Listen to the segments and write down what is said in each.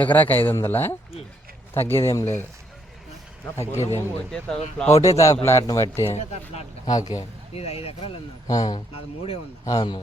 ఎకరాకి ఐదు వందలా? తగ్గేదేం లేదు. తగ్గేదేం లేదు. ఒకటే తా ప్లాట్ని బట్టి. ఓకే. అవును.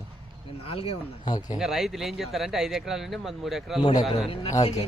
ఓకే. రైతులు ఏం చేస్తారంటే ఐదు ఎకరాలు మన మూడు ఎకరాలు మూడు. ఎకరాలు. ఓకే.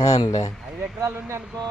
అవునులే. ఐదు ఎకరాలు ఉన్నాయి అనుకో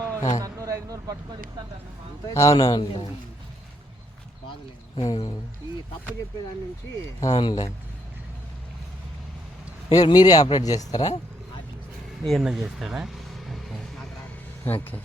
పట్టుకొని ఇస్తాను నుంచి అవునులే. మీరు మీరే ఆపరేట్ చేస్తారా? ఈయన చేస్తారా ఓకే.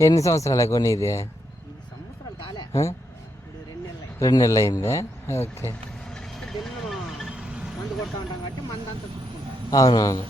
ఎన్ని సంవత్సరాలు కొని ఇది రెండు నెలలు. అయిందే ఓకే. అవునవును.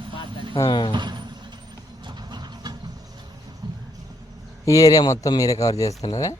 ఈ ఏరియా మొత్తం మీరే కవర్ చేస్తున్నారా?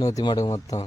నూతిమడుగు మొత్తం.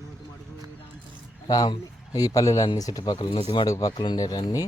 నూతి మడుగు రాంపురం రామ్. ఈ పల్లెలు అన్ని చుట్టుపక్కల నూతిమడుగు పక్కల ఉండేవన్నీ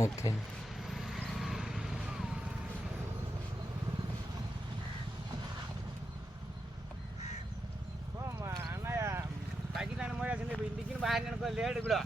ఓకే. లేడు ఇప్పుడు.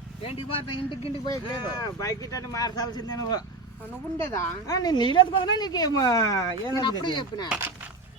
ఇంటికి ఇంటికి పోయి లేదు బైకిటాన్ని మార్చాల్సిందే నువ్వు. నువ్వు ఉండేదా నేను నీళ్ళెత్తుకోదా నీకు ఏం? చెప్పిన.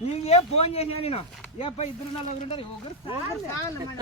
నీకు ఫోన్ చేసినా నేను ఏ పై ఇద్దరు నలుగురు ఉంటారు ఒకరు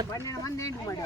పన్నెండు మంది ఏంటి మరి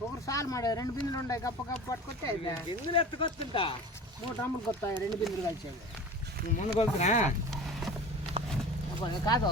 ఒకరు సార్లు మాడు రెండు బిందులు ఉన్నాయి గప్ప గప్ప పట్టుకొస్తే అయిపోయా. ఎందుకు ఎత్తుకొస్తుంటా? మూడు డ్రమ్ములు కొత్తాయి రెండు బిందులు కలిసేది నువ్వు ముందు కొలుతున్నా అబ్బా, కాదు.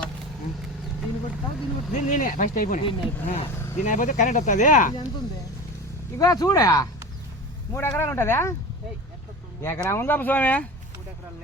దీన్ని కొట్టుతావు దీన్ని కొట్టు దీని ఫస్ట్ అయిపోయినాయి. ఆ, దీని అయిపోతే కరెంట్ వస్తుంది ఎంత ఉంది? ఇగో చూడా. మూడు ఎకరాలు ఉంటుందా? ఎకరా ఉందా స్వామి? మూడు ఎకరాలు?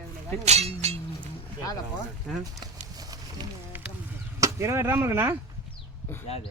ఇరవై డ్రమ్ములకునా?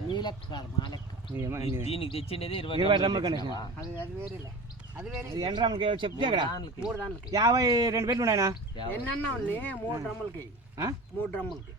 నీ లెక్క కాదు మా లెక్క. దీనికి తెచ్చిండేది ఇరవై డ్రమ్ములు కనేసి అది అది వేరేలే. అది వేరే ఎన్ని డ్రమ్ములకి చెప్తే అక్కడ. మూడు దానికి యాభై రెండు పెట్లు ఉన్నాయనా? ఎన్నన్నా ఉన్నాయి? మూడు డ్రమ్ములకి ఆ? మూడు డ్రమ్ములకి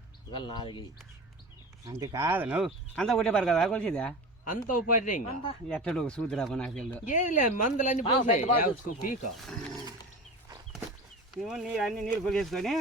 నాలుగు. అంతే కాదు నువ్వు. అంతా ఒకటే పరు కదా కొలిసిందా అంత ఇంకా ఎట్టడు సూదిరాబు నాకు తెలియదు ఏదిలే మందులన్నీ పోసాయి. పీక. నువ్వు నీళ్ళు అన్ని నీళ్ళు కొలిసేసుకొని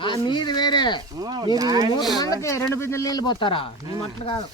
ఆ నీది వేరే. మూడు మందికి రెండు బిందెలు నీళ్ళు పోతారా? నీ మట్లు కాదు.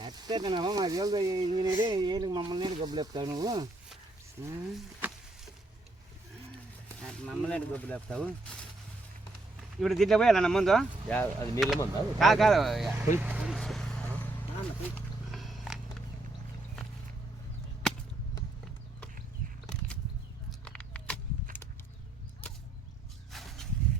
ఎట్టేటన్నావా మాకు తెలియదు నేనేది ఏది మమ్మల్ని నీళ్ళు గబ్బులు చెప్తావు నువ్వు? మమ్మల్ని నీళ్ళు గబ్బులు చెప్తావు ఇప్పుడు దీంట్లో పోయాలన్న ముందు? అది నీళ్ళ మందా కాదు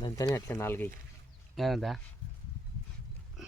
దాంతోనే అట్లా నాలుగై ఏమందా?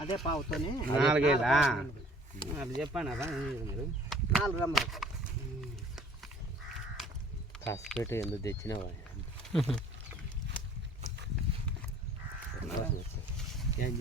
అదే పావుతోనే. నాలుగేలా అది చెప్పాను అదా మీరు. నాలుగు డ్రమ్ములు కాసిపెట్టి ఎందుకు తెచ్చినావా? ఏం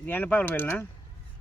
ఇది వెళ్ళనా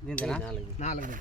దీంతోనా నాలుగు. నాలుగు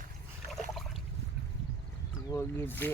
ఒకటి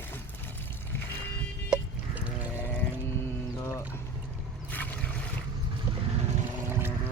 రెండు మూడు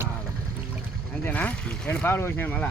నాలుగు. అంతేనా? రెండు పావులు పోసినాయి మళ్ళా.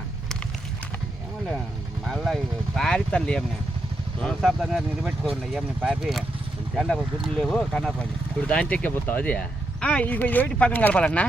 ఏమన్నా మళ్ళా ఇవి పారితాను ఏమన్నా మనస్తాబ్దంగా నిలబెట్టుకోండి ఏమన్నా పారిపోయి కండ గుడ్లు లేవు కన్నపల్లి ఇప్పుడు దాంట్లోకే పోతావు అది? ఇవి పక్కన కలపాలన్నా?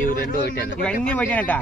ఇవన్నీ ఒకటేనట.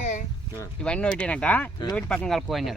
ఇవన్నీ ఒకటేనట. ఇవి ఒకటి పక్కన కలుపుకోండి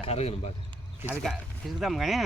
అది తీసుకుదాం కానీ.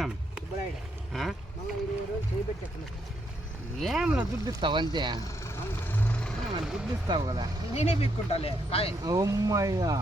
ఏమన్నా దుడ్డు ఇస్తావు అంతే దుడ్డు ఇస్తావు కదా నేనే పీక్కుంటాలే అమ్మయ్యా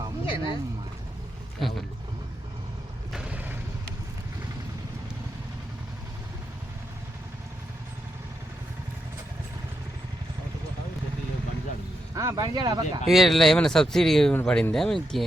ఇట్లా ఏమైనా సబ్సిడీ ఏమైనా పడిందా మనకి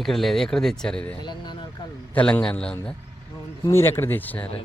ఇక్కడ లేదు ఎక్కడ తెచ్చారు ఇది. తెలంగాణలో ఉంది మీరు ఎక్కడ తెచ్చినారు?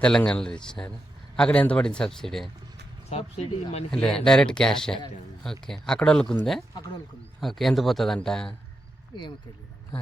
తెలంగాణలో తెచ్చినారు. అక్కడ ఎంత పడింది subsidy? Subsidy direct cash. Okay. అక్కడ వాళ్ళకు ఉందా? ఓకే. ఎంత పోతుందంట?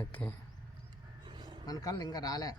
ఓకే. ఇంకా రాలే.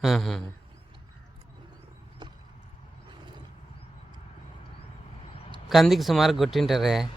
కందికి సుమారు కొట్టింటారే?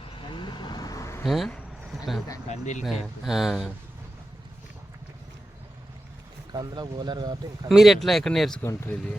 కందులో పోలేరు కాబట్టి మీరు ఎట్లా ఎక్కడ నేర్చుకుంటారు ఇది?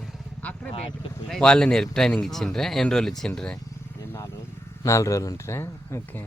వాళ్ళే నేర్పి ట్రైనింగ్ ఇచ్చిండ్రే? ఎన్ని రోజులు ఇచ్చిండ్రే? నాలుగు రోజులు. నాలుగు రోజులు ఉంటారా? ఓకే.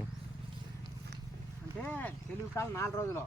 అంటే తెలుగు కాలం నాలుగు రోజులు.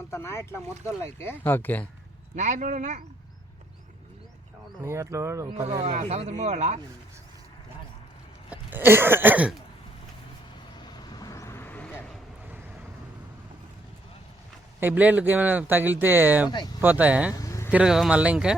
అంత నా ఇట్లా ముద్దలు అయితే ఓకే. ఈ బ్లేడ్లకు ఏమైనా తగిలితే పోతాయా? తిరగవా మళ్ళీ ఇంకా?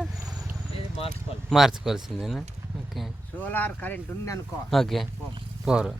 మార్చుకోవాల్సిందేనా? ఓకే. సోలార్ కరెంట్ ఉంది అనుకో ఓకే పోరు.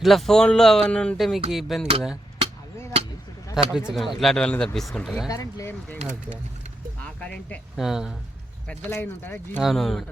ఇట్లా ఫోన్లో అవన్నీ ఉంటే మీకు ఇబ్బంది కదా. తప్పించుకోండి. ఇట్లాంటివన్నీ తప్పించుకుంటారా? కరెంట్లు ఏం చేయవు. ఓకే. ఆ కరెంటే. ఆ, పెద్ద లైన్ ఉంటుందా? జీ అవునవును.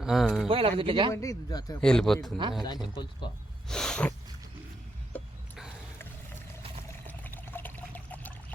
వెళ్ళిపోతుంది ఓకే దాంట్లో కొలుచుకో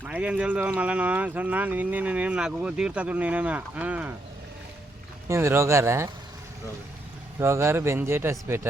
మనకేం తెలుదు మళ్ళీ సున్నా నిన్నే నేను నాకు తీరుతాడు నేనేమే. ఆ. ఏంది రోగారా? రోగారు బెంజేట్ హసిపేట?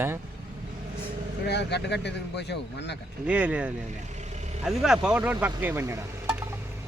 గడ్డ గడ్డ పోసావు మొన్నక. లేదు లేదు లేదు. అదిగో పవర్ రోడ్ పక్కకి ఇవ్వండి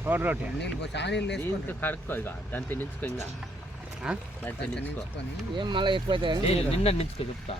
పవర్ రోడ్. నీళ్ళు పోసి నీళ్ళు కడుక్కో ఇక దాంతో నించుకో ఇంకా. ఆ? దాంతో నించుకో. నించుకొని. ఏం మళ్ళీ ఎక్కువైతే నిన్న నించుకో చెప్తా.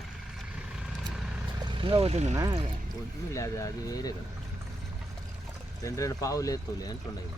ఇంకా ఒడ్డు లేదు అది వేరే కదా. రెండు రెండు పావులు ఎత్తులే అంటుండయి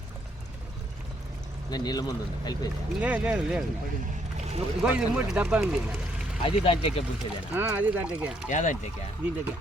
నేను నీళ్ళ ముందు ఉంది కలిపేది. లేదు లేదు లేదు. ఇగో ఇది మూటి డబ్బా ఉంది. అది దాంట్లోకే పూసేది ఆ, అది దాంట్లోకి యా దాంట్లోకే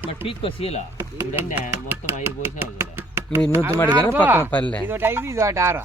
మరి పీక్కో సీల. ఇదన్నా మొత్తం ఐదు పోసినావు చూడ. మీ నూతిమడిగానే పక్కన పల్లె. ఇది ఐదు ఇది ఒకటి ఆరు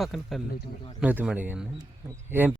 పక్కన పల్లె. నూతిమడిగానే ఏం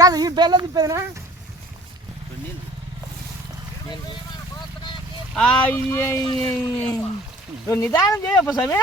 కాదు ఈ బెల్ల తిప్పేదినా? నువ్వు నిదానం చేయప్ప సమయ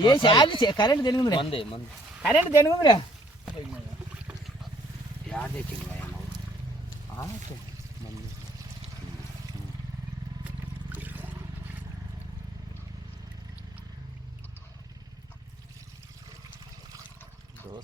ఏ చాలి కరెంట్ మంది కరెంట్ తెలియదురా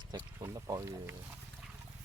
ఎక్కువ పావు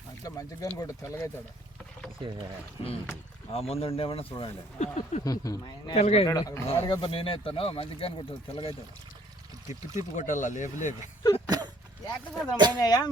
అట్లా మంచిగా కూడా తెల్లగా అవుతాడు ఆ ముందు ఉండేమన్నా చూడండి. మాడిగంత నేనే ఇస్తాను మంచిగా కొట్టాడు తెల్లగా అవుతాడు తిప్పి తిప్పి కొట్టాలా లేపు లేపు.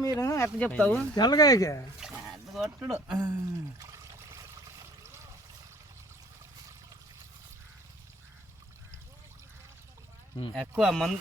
మీరు ఎట్లా చెప్తావు? తెల్లగా కొట్టుడు. ఎక్కువ మంది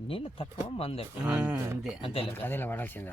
నీళ్ళు తక్కువ మంది. అంతే. అంతేలే అదేలా పడాల్సిందే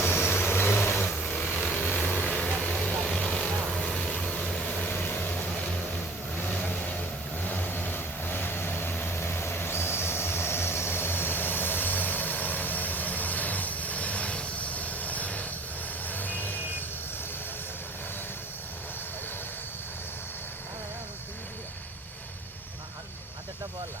పోవాలా